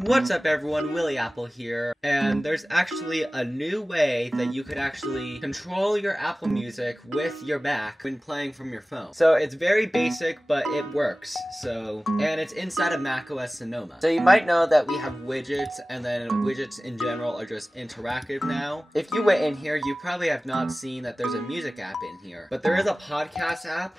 What's up everyone, WilliApple here, and there's actually a new way that you could actually control your Apple Music with your Mac when playing from your phone. So it's very basic, but it works, so, and it's inside of macOS Sonoma. So you might know that we have widgets, and then widgets in general are just interactive now. If you went in here, you probably have not seen that there's a music app in here, but there is a podcast app,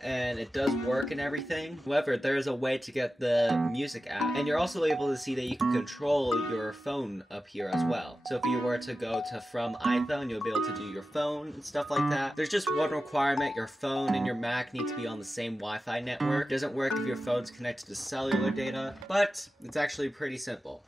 and it does work and everything. However, there is a way to get the music app, and you're also able to see that you can Mm. control your phone up here as well. So if you were to go to from iPhone, you'll be able to do your phone and stuff like that. There's just one requirement, your phone and your Mac need to be on the same Wi-Fi network. It doesn't work if your phone's connected to cellular data, but it's actually pretty simple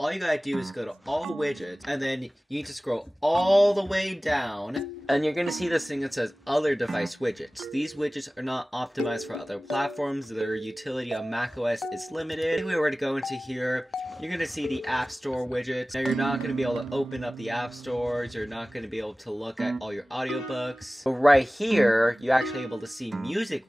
all you gotta do is mm. go to all widgets and then you need to scroll all the way down and you're gonna see this thing that says other device widgets. These widgets are not optimized for other platforms. Their utility on macOS is limited. If we were to go into here, you're gonna see the App Store widgets. Now you're not gonna be able to open up the App Stores. You're not gonna be able to look at all your audiobooks. But right here, you're actually able to see music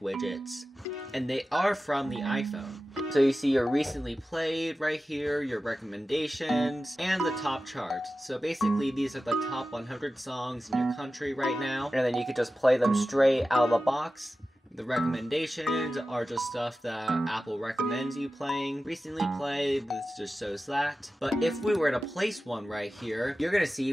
widgets and they are from the iPhone. So you see your recently played right here, your recommendations, and the top chart. So basically these are the top 100 songs in your country right now. And then you could just play them straight out of the box. The recommendations are just stuff that Apple recommends you playing. Recently played, this just shows that. But if we were to place one right here, you're gonna see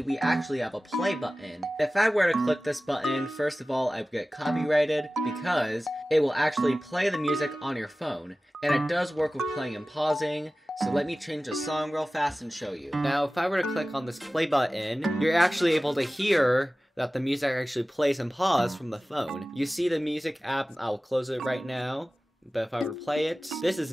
we actually have a play button. If I were to click this button, first of all, I would get copyrighted because it will actually play the music on your phone. And it does work with playing and pausing, so let me change a song real fast and show you. Now, if I were to click on this play button, you're actually able to hear that the music actually plays and pause hmm. from the phone. You see the music app, I'll close it right now. But if I were to play it, this is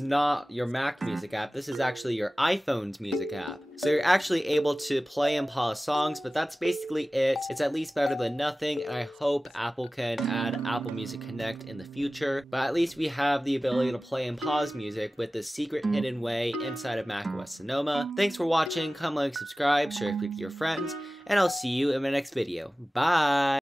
not your Mac music app, this is actually your iPhone's music app. So you're actually able to play and pause songs, but that's basically it. It's at least better than nothing, and I hope Apple can add Apple Music Connect in the future. But at least we have the ability to play and pause music with this secret hidden way inside of macOS Sonoma. Thanks for watching, come like, subscribe, share it with your friends, and I'll see you in my next video. Bye!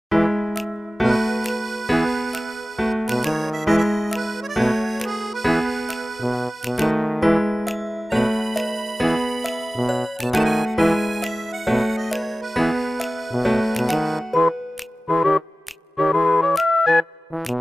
Thank you.